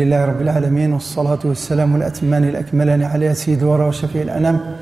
لله رب العالمين والصلاة والسلام الأتمان الأكملان على سيد الورى وشفيع الأنام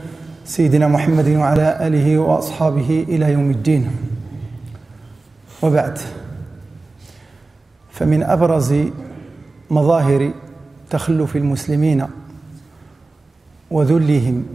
سيدنا محمد وعلى آله وأصحابه إلى يوم الدين. وبعد فمن أبرز مظاهر تخلف المسلمين وذلهم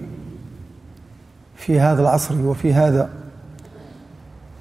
في هذا العصر وفي هذا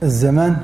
الزمان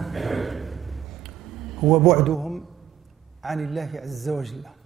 هو بعدهم عن الله عز وجل.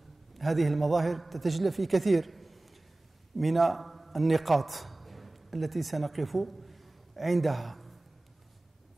هذه المظاهر تتجلى في كثير من النقاط التي سنقف عندها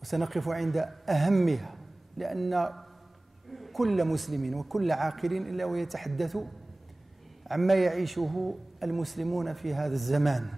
وسنقف عند أهمها لأن كل مسلم وكل عاقل إلا ويتحدث عما يعيشه المسلمون في هذا الزمان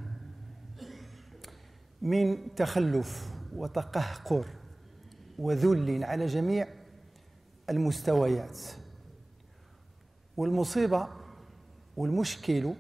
من تخلف وتقهقر وذل على جميع المستويات. والمصيبة والمشكل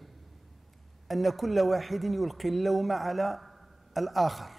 أن كل واحد يلقي اللوم على الآخر.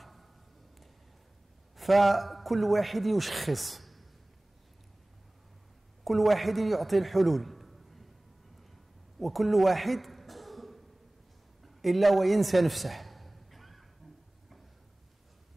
فكل واحد يشخص. كل واحد يعطي الحلول. وكل واحد إلا وينسى نفسه.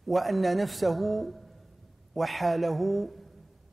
وأن نفسه وحاله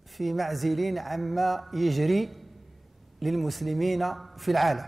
في معزل عما يجري. للمسلمين في العالم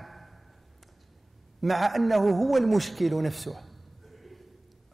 مع أنه هو المشكل نفسه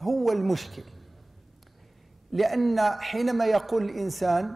هو المشكل. لأن حينما يقول الإنسان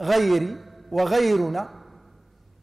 غيري وغيرنا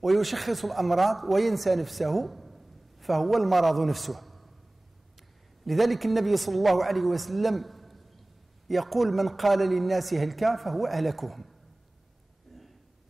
ويشخص الأمراض وينسى نفسه فهو المرض نفسه. لذلك النبي صلى الله عليه وسلم يقول من قال للناس هلكا فهو أهلكهم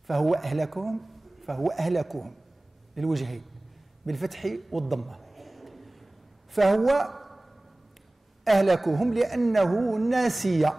فهو أهلكهم فهو أهلكهم للوجهين بالفتح والضمة. فهو أهلكهم لأنه ناسي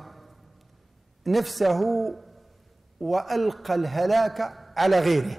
نفسه وألقى الهلاك على غيره.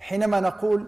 حينما نقول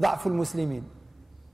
ضعف المسلمين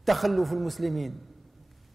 تخلف المسلمين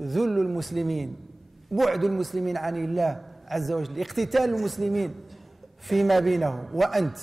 ذل المسلمين بعد المسلمين عن الله عز وجل اقتتال المسلمين فيما بينهم وأنت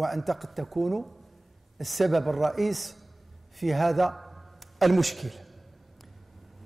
وأنت قد تكون السبب الرئيس في هذا المشكل.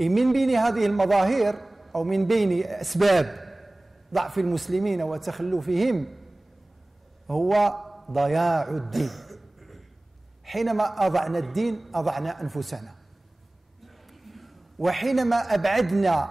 من بين هذه المظاهر أو من بين أسباب ضعف المسلمين وتخلفهم هو ضياع الدين. حينما أضعنا الدين أضعنا أنفسنا. وحينما أبعدنا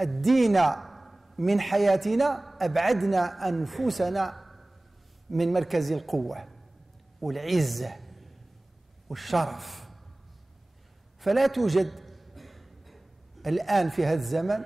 الدين من حياتنا أبعدنا أنفسنا من مركز القوة والعزة والشرف. فلا توجد الآن في هذا الزمن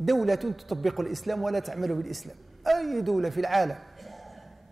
دولة تطبق الإسلام ولا تعمل بالإسلام. أي دولة في العالم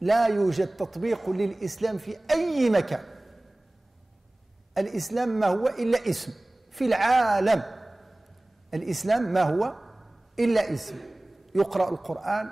لا يوجد تطبيق للإسلام في أي مكان. الإسلام ما هو إلا اسم في العالم. الإسلام ما هو إلا اسم. يقرأ القرآن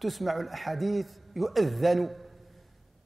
تسمع الأحاديث يؤذن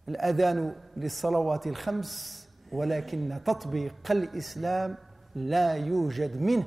الأذان للصلوات الخمس ولكن تطبيق الإسلام لا يوجد منه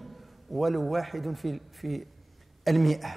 ولو واحد في في المئة.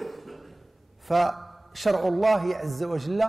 فشرع الله عز وجل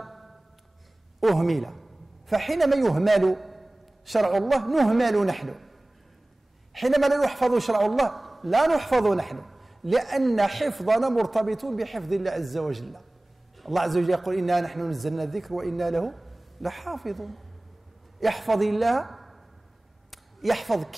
أهمل. فحينما يهمل شرع الله نهمل نحن. حينما لا يحفظ شرع الله لا نحفظ نحن لأن حفظنا مرتبط بحفظ الله عز وجل. الله عز وجل يقول إنا نحن نزلنا الذكر وإنا له لحافظون. احفظ الله يحفظك.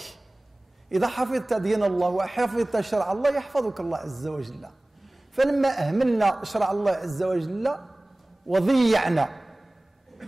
إذا حفظت دين الله وحفظت شرع الله يحفظك الله عز وجل. فلما أهملنا شرع الله عز وجل وضيعنا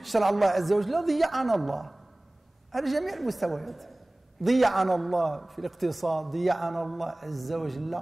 شرع الله عز وجل ضيعنا الله على جميع المستويات. ضيعنا الله في الاقتصاد ضيعنا الله عز وجل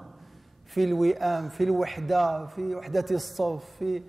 في الوئام في الوحدة في وحدة الصف في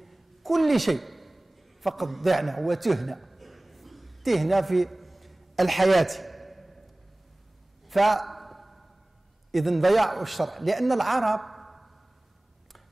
كل شيء. فقد ضعنا وتهنا. تهنا في الحياة. فإذا ضياع الشرع. لأن العرب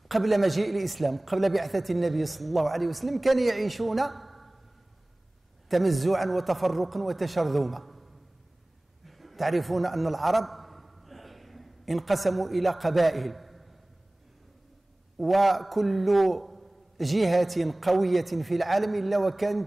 قبل مجيء الإسلام قبل بعثة النبي صلى الله عليه وسلم كانوا يعيشون تمزعا وتفرقا وتشرذوما تعرفون أن العرب انقسموا إلى قبائل. وكل جهة قوية في العالم إلا وكان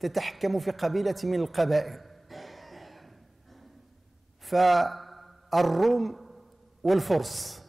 تتحكم في قبيلة من القبائل. فالروم والفرس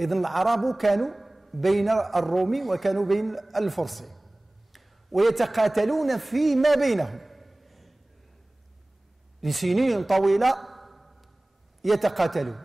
إذن العرب كانوا بين الروم وكانوا بين الفرس ويتقاتلون فيما بينهم. لسنين طويلة يتقاتلون.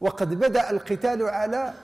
وقد بدأ القتال على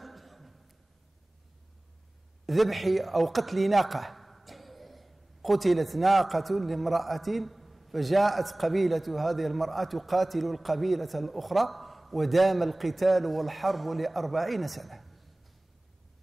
ذبح أو قتل ناقة. قتلت ناقة لامرأة فجاءت قبيلة هذه المرأة تقاتل القبيلة الأخرى ودام القتال والحرب لأربعين سنة.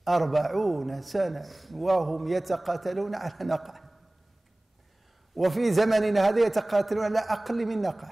أربعون سنة وهم يتقاتلون على ناقة. وفي زمننا هذا يتقاتلون على أقل من ناقة.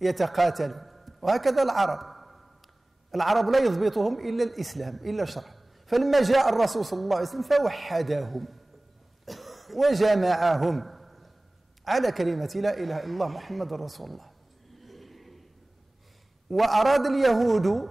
يتقاتلون. وهكذا العرب. العرب لا يضبطهم إلا الإسلام إلا الشرع. فلما جاء الرسول صلى الله عليه وسلم فوحدهم وجمعهم على كلمة لا إله إلا الله محمد رسول الله. وأراد اليهود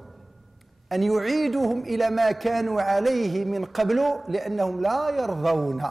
أن يعيدوهم إلى ما كانوا عليه من قبل لأنهم لا يرضون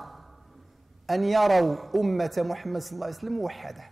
أن يروا أمة محمد صلى الله عليه وسلم موحدة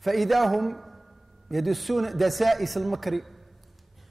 فإذا هم يدسون دسائس المكر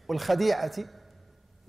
والخديعة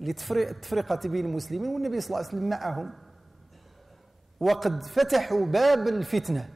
للتفرقة بين المسلمين والنبي صلى الله عليه وسلم معهم. وقد فتحوا باب الفتنة.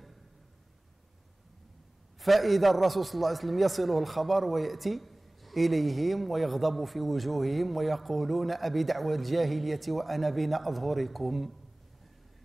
فإذا الرسول صلى الله عليه وسلم يصله الخبر ويأتي إليهم ويغضب في وجوههم ويقولون أبي دعوة الجاهلية وأنا بين أظهركم.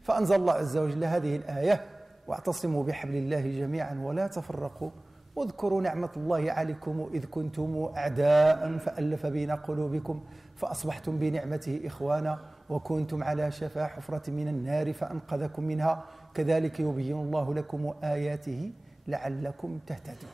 فأنزل الله عز وجل هذه الآية واعتصموا بحبل الله جميعا ولا تفرقوا. واذكروا نعمة الله عليكم إذ كنتم أعداء فألف بين قلوبكم فأصبحتم بنعمته إخوانا وكنتم على شفا حفرة من النار فأنقذكم منها. كذلك يبين الله لكم آياته لعلكم تهتدون.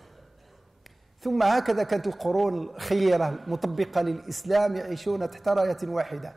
ثم هكذا كانت القرون الخيرة المطبقة للإسلام يعيشون تحت راية واحدة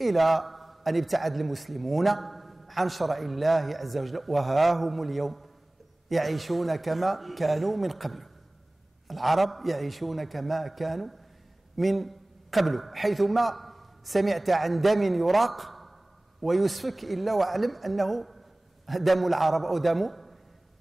إلى أن ابتعد المسلمون عن شرع الله عز وجل وها هم اليوم؟ يعيشون كما كانوا من قبل. العرب يعيشون كما كانوا من قبل حيثما سمعت عن دم يراق ويسفك إلا وأعلم أنه دم العرب أو دم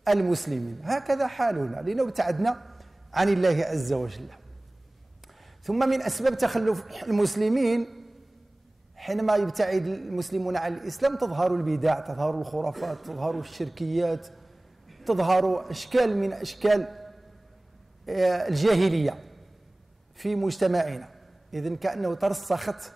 المسلمين. هكذا حالنا لأنه ابتعدنا عن الله عز وجل. ثم من أسباب تخلف المسلمين حينما يبتعد المسلمون عن الإسلام تظهر البدع تظهر الخرافات تظهر الشركيات تظهر أشكال من أشكال آه، الجاهلية في مجتمعنا. إذن كأنه ترسخت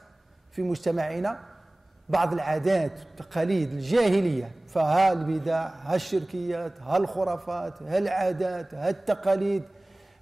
في مجتمعنا بعض العادات والتقاليد الجاهلية. فها البدع ها الشركيات ها الخرافات ها العادات ها التقاليد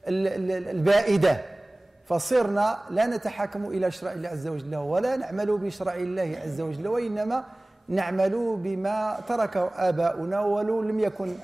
البائدة. فصرنا لا نتحاكم إلى شرع الله عز وجل ولا نعمل بشرع الله عز وجل وإنما نعمل بما تركه آباؤنا ولو لم يكن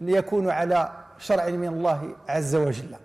ليكونوا على شرع من الله عز وجل.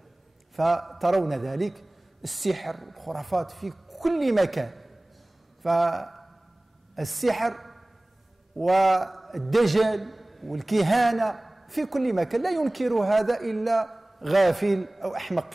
فترون ذلك السحر والخرافات في كل مكان. فالسحر والدجل والكهانة في كل مكان. لا ينكر هذا إلا غافل أو أحمق.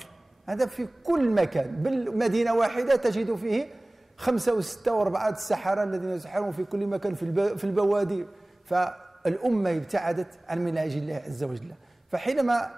هذا في كل مكان. بل مدينة واحدة تجد فيه خمسة وستة وأربعة السحرة الذين يسحرون في كل مكان في البوادي فالأمة ابتعدت عن منهج الله عز وجل. فحينما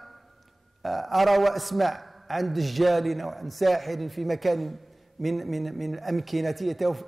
أرى وأسمع عن دجال أو عن ساحر في مكان من من من الأمكنة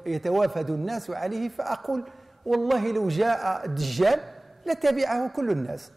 يتوافد الناس عليه فأقول والله لو جاء الدجال لتبعه كل الناس.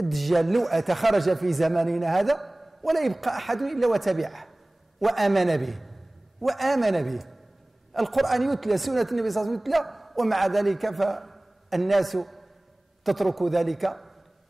الدجال لو أتى خرج في زماننا هذا ولا يبقى أحد إلا وتبعه وآمن به وآمن به. القرآن يتلى سنة النبي صلى الله عليه وسلم يتلى ومع ذلك فالناس تترك ذلك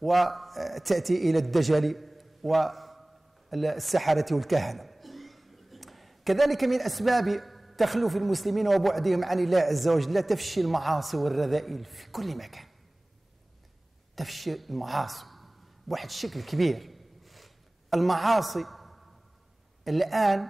وتأتي إلى الدجل والسحرة والكهنة. كذلك من أسباب تخلف المسلمين وبعدهم عن الله عز وجل تفشي المعاصي والرذائل في كل مكان. تفشي المعاصي بواحد الشكل كبير. المعاصي الآن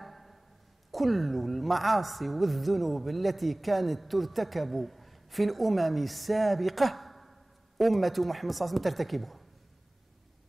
كل المعاصي والذنوب التي كانت ترتكب في الأمم السابقة أمة محمد صلى الله عليه وسلم ترتكبها.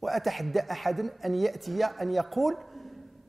وأتحدى أحدا أن يأتي أن يقول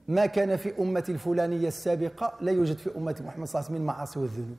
ما كان في أمة الفلانية السابقة لا يوجد في أمة محمد صلى الله عليه وسلم من المعاصي والذنوب.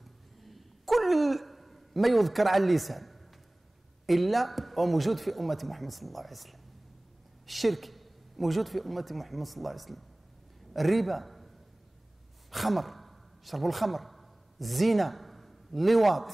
كل ما يذكر على اللسان إلا هو موجود في أمة محمد صلى الله عليه وسلم. الشرك موجود في أمة محمد صلى الله عليه وسلم. الربا الخمر شرب الخمر الزنا اللواط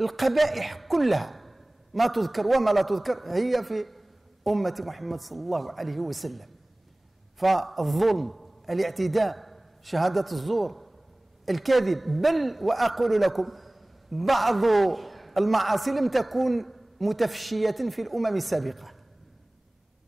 القبائح كلها. ما تذكر وما لا تذكر هي في أمة محمد صلى الله عليه وسلم. فالظلم الاعتداء شهادة الزور الكذب بل وأقول لكم بعض المعاصي لم تكن متفشية في الأمم السابقة.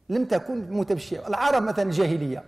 لم تكن متفشية. العرب مثلا الجاهلية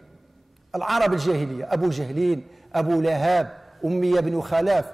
العرب الجاهلية أبو جهلين أبو لهاب أمية بن خلاف.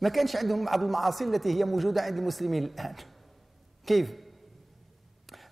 ما كانش عندهم بعض المعاصي التي هي موجودة عند المسلمين الآن. كيف؟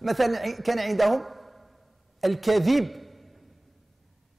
مثلا كان عندهم الكذب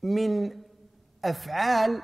من أفعال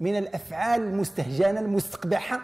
من الأفعال المستهجنة المستقبحة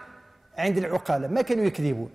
عند العقالة ما كانوا يكذبون.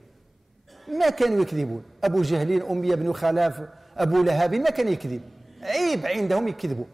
ما كانوا يكذبون. أبو جهل أمية بن خلاف أبو لهاب ما كان يكذب. عيب عندهم يكذبوا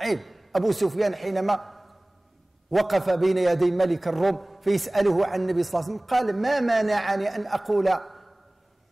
عيب. أبو سفيان حينما وقف بين يدي ملك الروم فيسأله عن النبي صلى الله عليه وسلم قال ما مانعني أن أقول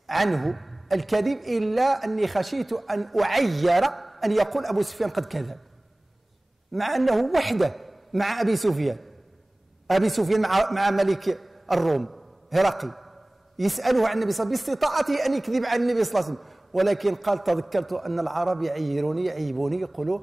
عنه الكذب إلا أني خشيت أن أعير أن يقول أبو سفيان قد كذب. مع أنه وحده مع أبي سفيان. أبي سفيان مع, مع ملك الروم هرقل. يسأله عن النبي صلى الله عليه وسلم باستطاعته أن يكذب عن النبي صلى الله عليه وسلم. ولكن قال تذكرت أن العرب يعيروني يعيبوني يقولوا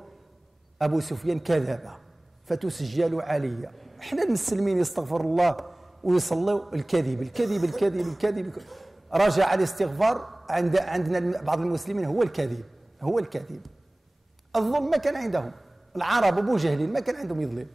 أبو سفيان كذب. فتسجل علي. إحنا المسلمين يستغفر الله ويصلوا الكذب الكذب الكذب الكذب. رجع الاستغفار عند عندنا بعض المسلمين هو الكذب هو الكذب الظلم ما كان عندهم العرب أبو جهل ما كان عندهم يظلم.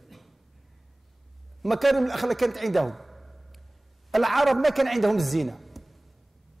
مكارم الأخلاق كانت عندهم. العرب ما كان عندهم الزنا.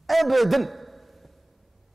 ابدا.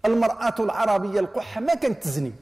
المرأة العربية القحة ما كانت تزني.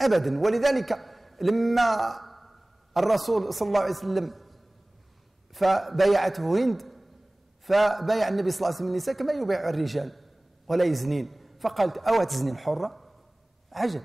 ابدا. ولذلك لما الرسول صلى الله عليه وسلم فبايعته هند فبايع النبي صلى الله عليه وسلم النساء كما يبايع الرجال ولا يزنين. فقالت أو تزنين حرة؟ عجب.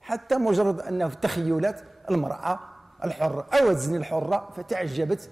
حتى مجرد أنه في التخيلات المرأة الحرة أو تزني الحرة فتعجبت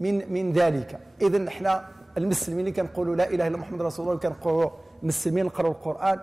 من من ذلك. إذا نحن المسلمين اللي كنقولوا لا إله إلا محمد رسول الله كنقولوا المسلمين نقرأوا القرآن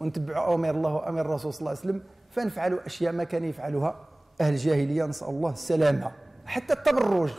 ونتبعوا أوامر الله وأمر الرسول صلى الله عليه وسلم فنفعلوا أشياء ما كان يفعلها أهل الجاهلية. نسأل الله السلامة. حتى التبرج.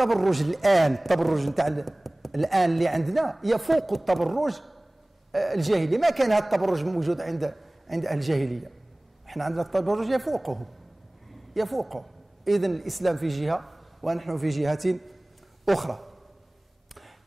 التبرج الآن التبرج نتاع الآن اللي عندنا يفوق التبرج آه، الجاهلي ما كان هذا التبرج موجود عند عند أهل الجاهلية. إحنا عندنا التبرج يفوقه يفوقه إذا الإسلام في جهة ونحن في جهة أخرى.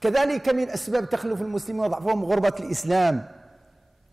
كذلك من أسباب تخلف المسلمين وضعفهم غربة الإسلام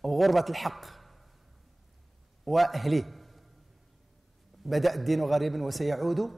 وغربة الحق وأهله. بدأ الدين غريبا وسيعود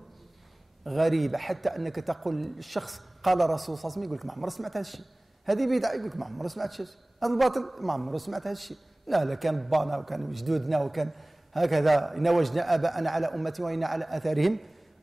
غريبة حتى أنك تقول الشخص قال الرسول صلى الله عليه وسلم يقول لك ما عمر سمعت هذا الشيء؟ هذه بدعة يقول لك ما عمر سمعت هذا هذا الباطل ما عمر سمعت هذا الشيء؟ لا لا كان بانا وكان جدودنا وكان هكذا إن وجدنا آباءنا على أمتي وإنا على آثارهم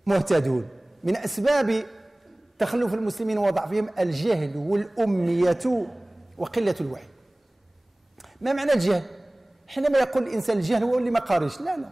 مهتدون. من أسباب تخلف المسلمين وضعفهم الجهل والأمية وقلة الوعي. ما معنى الجهل؟ حينما يقول الإنسان الجهل هو اللي ما قاريش. لا لا.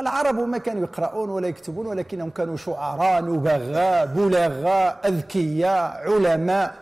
العرب ما كانوا يقرؤون ولا يكتبون ولكنهم كانوا شعراء نبغاء بلغاء أذكياء علماء.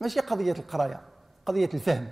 ماشي قضية القراية قضية الفهم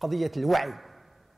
قضية الوعي.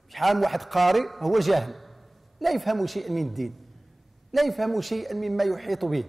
شحال واحد قارئ هو جاهل لا يفهم شيئا من الدين لا يفهم شيئا مما يحيط به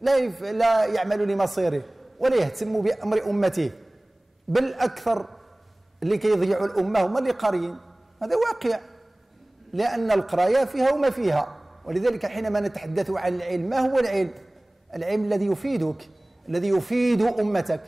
لا يف... لا يعمل لمصيره ولا يهتم بأمر أمته. بل أكثر اللي كيضيعوا الأمة هم اللي قاريين. هذا واقع. لأن القراية فيها وما فيها. ولذلك حينما نتحدث عن العلم ما هو العلم؟ العلم الذي يفيدك الذي يفيد أمتك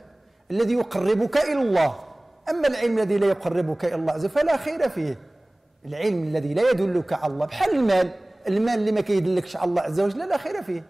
الذي يقربك إلى الله. أما العلم الذي لا يقربك إلى الله عز وجل فلا خير فيه. العلم الذي لا يدلك على الله بحال المال. المال اللي ما كيدلكش على الله عز وجل لا خير فيه.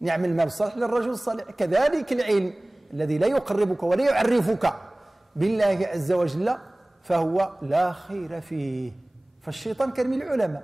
نعم المال الصالح للرجل الصالح. كذلك العلم الذي لا يقربك ولا يعرفك بالله عز وجل فهو لا خير فيه. فالشيطان من العلماء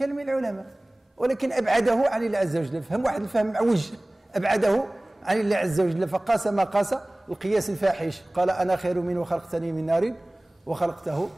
من العلماء. ولكن أبعده عن الله عز وجل. فهم واحد الفهم معوج. أبعده عن الله عز وجل. فقاس ما قاس القياس الفاحش. قال أنا خير منه خلقتني من نار وخلقته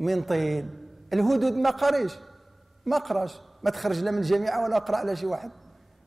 من طين. الهدود ما قريش. ما قراش. ما تخرج لا من الجامعة ولا قرأ على شي واحد.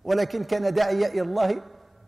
ولكن كان داعية إلى الله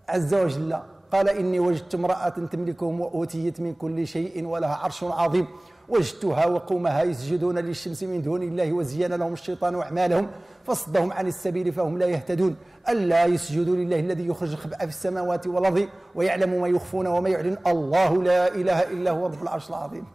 عز وجل. قال إني وجدت امرأة تملكهم وأوتيت من كل شيء ولها عرش عظيم. وجدتها وقومها يسجدون للشمس من دون الله وزين لهم الشيطان أعمالهم فصدهم عن السبيل فهم لا يهتدون. ألا يسجدوا لله الذي يخرج الخبأ في السماوات والأرض ويعلم ما يخفون وما يعلن. الله لا إله إلا هو رب العرش العظيم.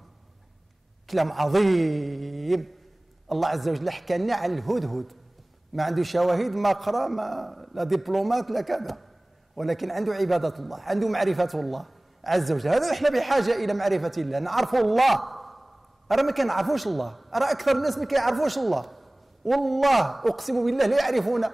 كلام عظيم. الله عز وجل حكى لنا عن الهدهد. ما عنده شواهد ما قرأ ما لا دبلومات لا كذا. ولكن عنده عبادة الله عنده معرفة الله عز وجل. هذا إحنا بحاجة إلى معرفة الله. نعرف الله. أرى ما كنعرفوش الله أرى أكثر الناس ما كيعرفوش الله. والله أقسم بالله لا يعرفون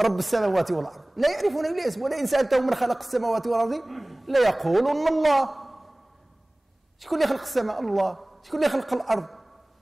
رب السماوات والأرض. لا يعرفون إلا اسمه. ولئن سألتهم من خلق السماوات والأرض لا يقولون الله. شكون اللي خلق السماء؟ الله. شكون اللي خلق الأرض؟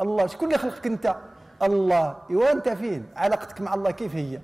الله. شكون اللي خلقك أنت؟ الله. إيوا أنت فين؟ علاقتك مع الله كيف هي؟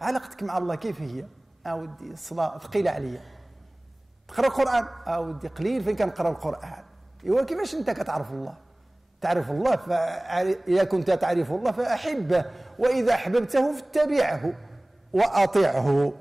علاقتك مع الله كيف هي؟ أودي الصلاه ثقيلة عليا. تقرأ القرآن؟ أودي قليل فين كنقرأ القرآن؟ إيوا كيفاش أنت كتعرف الله؟ تعرف الله فإذا كنت تعرف الله فأحبه وإذا أحببته فاتبعه وأطيعه.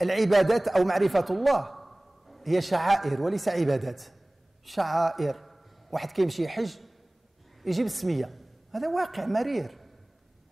فالعبادات أو معرفة الله هي شعائر وليس عبادات. شعائر. واحد كيمشي يحج يجيب السمية. هذا واقع مرير.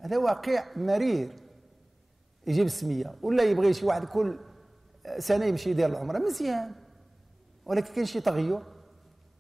هذا واقع مرير. يجيب السمية. ولا يبغي شي واحد كل سنة يمشي يدير العمرة. مزيان. ولكن كاين شي تغير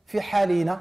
في حالنا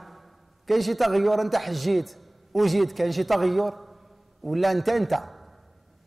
كاين شي تغير انت حجيت وجيت كاين شي تغير ولا انت انت؟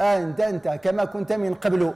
انت انت كما كنت من قبل.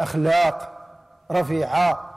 أخلاق رفيعة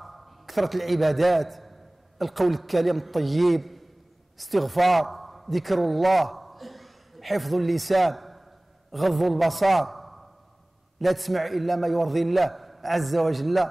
كثرة العبادات القول الكلام الطيب استغفار ذكر الله حفظ اللسان غض البصر لا تسمع إلا ما يرضي الله عز وجل.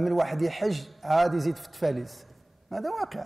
من واحد يحج عاد يزيد في التفاليس. هذا واقع.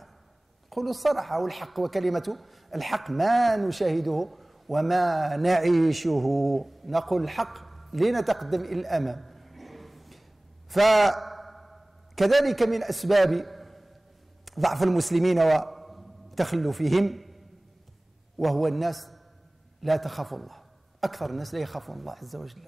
قولوا الصراحة والحق وكلمة الحق ما نشاهده وما نعيشه. نقول الحق لنتقدم إلى الأمام. فكذلك من أسباب ضعف المسلمين وتخلفهم وهو الناس لا تخاف الله. أكثر الناس لا يخافون الله عز وجل.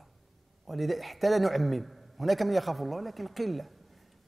ولذا حتى لا نعمم هناك من يخاف الله ولكن قلة.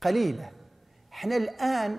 قليلة. إحنا الآن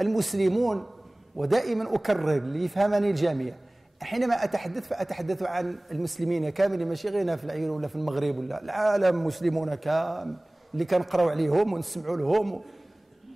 المسلمون ودائما أكرر ليفهمني الجميع حينما أتحدث فأتحدث عن المسلمين كامل ماشي غير في العير ولا في المغرب ولا العالم مسلمون كامل اللي كنقراو عليهم ونسمعوا لهم.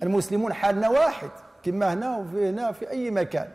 المسلمون حالنا واحد كما هنا وفي هنا في أي مكان.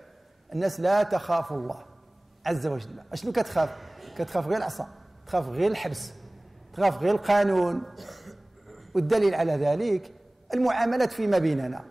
الناس لا تخاف الله عز وجل. أشنو كتخاف؟ كتخاف غير العصا تخاف غير الحبس تخاف غير القانون. والدليل على ذلك المعاملات فيما بيننا.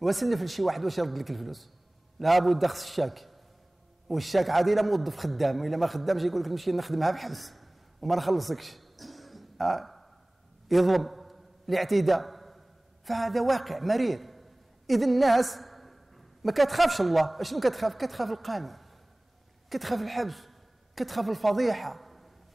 وسلف لشي واحد واش يرد لك الفلوس؟ لابد خص الشاك. والشاك عادي إلا موظف خدام إلا ما خدامش يقول لك نمشي نخدمها بحبس وما نخلصكش. آه يظلم الاعتداء. فهذا واقع مرير إذا الناس ما كتخافش الله. شنو كتخاف؟ كتخاف القانون. كتخاف الحبس. كتخاف الفضيحة.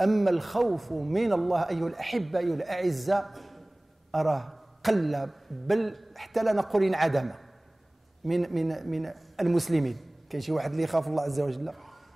أما الخوف من الله أيها الأحبة أيها الأعزاء أراه قل بل حتى لا نقول انعدم من من من المسلمين. كاين شي واحد اللي يخاف الله عز وجل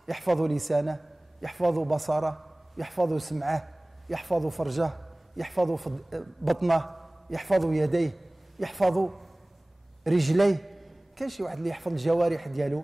يحفظ لسانه يحفظ بصره يحفظ سمعه يحفظ فرجه يحفظ بطنه يحفظ يديه يحفظ رجليه. كاين شي واحد اللي يحفظ الجوارح ديالو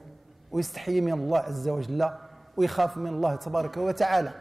ويستحي من الله عز وجل ويخاف من الله تبارك وتعالى.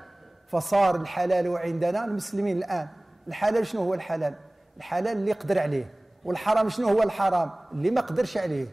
فصار الحلال عندنا المسلمين الآن. الحلال شنو هو الحلال؟ الحلال اللي يقدر عليه والحرام شنو هو الحرام؟ اللي ما قدرش عليه.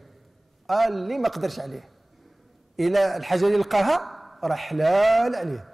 آه اللي ما قدرش عليه. إلى الحاجة اللي لقاها راه حلال عليه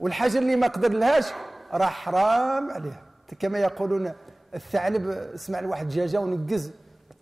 والحاجة اللي ما قدر لهاش راه حرام عليه. كما يقولون الثعلب سمع لواحد الدجاجة ونقز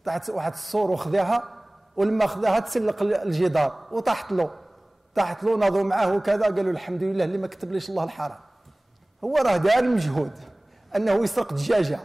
طاحت واحد الصور وخذاها ولما خذاها تسلق الجدار وطاحت له. طاحت له ناضوا معاه وكذا قالوا الحمد لله اللي ما كتبليش الله الحرام. هو راه دار المجهود أنه يسرق دجاجة.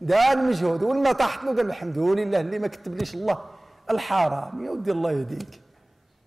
دار المجهود ولما طاحت له قال الحمد لله اللي ما كتبليش الله الحرام يا ودي الله يهديك.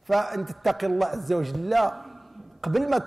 فأنت تتقي الله عز وجل قبل ما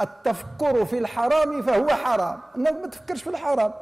التفكر في الحرام فهو حرام أنك ما تفكرش في الحرام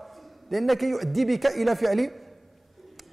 لأنك يؤدي بك إلى فعل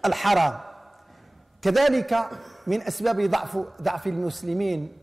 الحرام. كذلك من أسباب ضعف ضعف المسلمين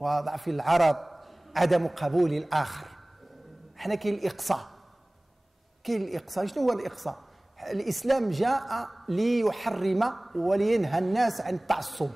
وضعف العرب عدم قبول الآخر. إحنا كاين الإقصاء. كاين الإقصاء. شنو هو الإقصاء؟ الإسلام جاء ليحرم ولينهى الناس عن التعصب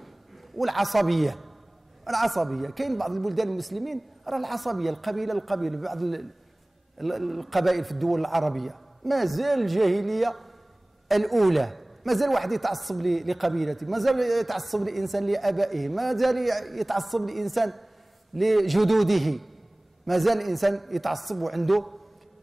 والعصبية. العصبية. كاين بعض البلدان المسلمين راه العصبية القبيلة القبيلة بعض القبائل في الدول العربية. ما زال الجاهليه الأولى. ما زال واحد يتعصب لقبيلته ما زال يتعصب الانسان لآبائه ما زال يتعصب الانسان لجدوده. ما زال الإنسان يتعصب وعنده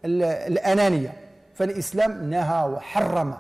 الأنانية. فالإسلام نهى وحرم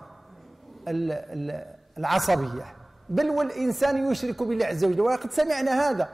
العصبية. بل والإنسان يشرك بالله عز وجل. وقد سمعنا هذا.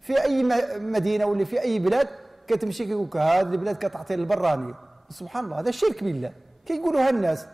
في أي مدينة ولا في أي بلاد كتمشي كيقول لك هذه البلاد كتعطي البرانية. سبحان الله هذا شرك بالله. كيقولوها الناس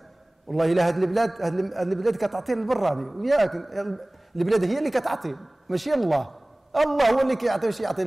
والله إلا هذه البلاد هذه البلاد كتعطي البراني وياك البلاد هي اللي كتعطي. ماشي الله. الله هو اللي كيعطي واش يعطي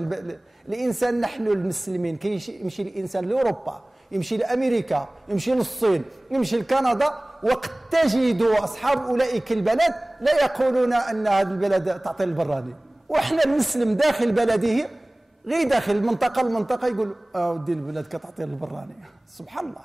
الإنسان نحن المسلمين كيمشي الإنسان لأوروبا. يمشي لأمريكا يمشي للصين يمشي لكندا وقد تجد أصحاب أولئك البلد لا يقولون أن هذه البلد تعطي البراني. وحنا المسلم داخل بلده غير داخل المنطقة المنطقة يقول آه ودي البلاد كتعطي البراني. سبحان الله.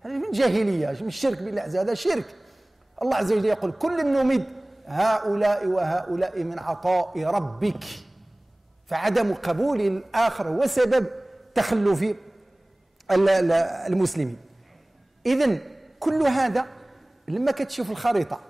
هذه من جاهلية من الشرك بالله عز هذا شرك. الله عز وجل يقول كل نمد هؤلاء وهؤلاء من عطاء ربك. فعدم قبول الآخر هو سبب تخلف المسلمين. إذا كل هذا لما كتشوف الخريطة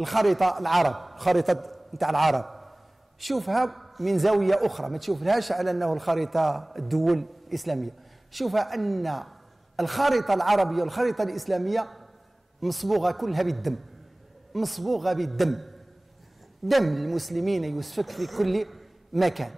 الخريطة العرب الخريطة نتاع العرب. شوفها من زاوية أخرى ما تشوفهاش على أنه الخريطة الدول الإسلامية. شوفها أن الخريطة العربية والخريطة الإسلامية مصبوغة كلها بالدم. مصبوغة بالدم. دم المسلمين يسفك في كل مكان.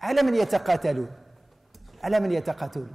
على من يتقاتلون؟ على من يتقاتلون؟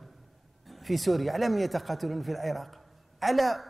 في سوريا من يتقاتلون في العراق. على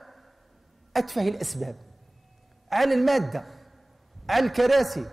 أتفه الأسباب. على المادة على الكراسي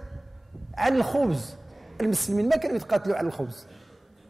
على الخبز. المسلمين ما كانوا يتقاتلوا على الخبز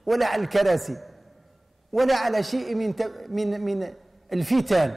ولا على الكراسي ولا على شيء من من من الفتن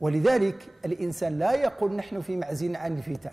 ولذلك الإنسان لا يقول نحن في معزل عن الفتن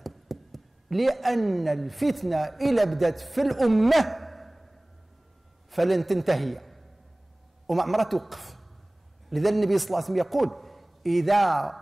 لأن الفتنة اذا بدأت في الأمة فلن تنتهي. وما عمرها توقف. لذا النبي صلى الله عليه وسلم يقول إذا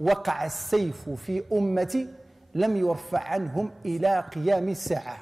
وقع السيف في أمتي لم يرفع عنهم إلى قيام الساعة.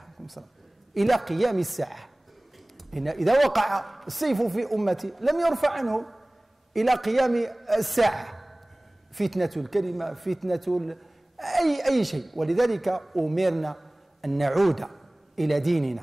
إلى قيام الساعة. إن إذا وقع السيف في أمتي لم يرفع عنه إلى قيام الساعة. فتنة الكلمة فتنة أي أي شيء. ولذلك أمرنا أن نعود إلى ديننا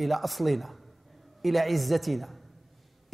إلى أصلنا إلى عزتنا.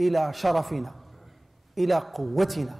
إلى شرفنا إلى قوتنا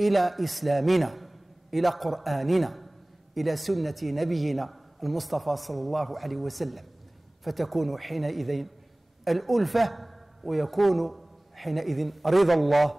إلى إسلامنا إلى قرآننا إلى سنة نبينا المصطفى صلى الله عليه وسلم. فتكون حينئذ الألفة ويكون حينئذ رضا الله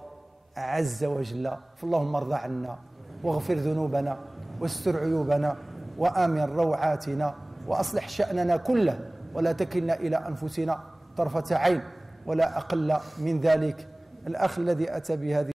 عز وجل. فاللهم ارضى عنا واغفر ذنوبنا واستر عيوبنا وآمن روعاتنا وأصلح شأننا كله. ولا تكلنا إلى أنفسنا طرفة عين. ولا أقل من ذلك. الأخ الذي أتى بهذه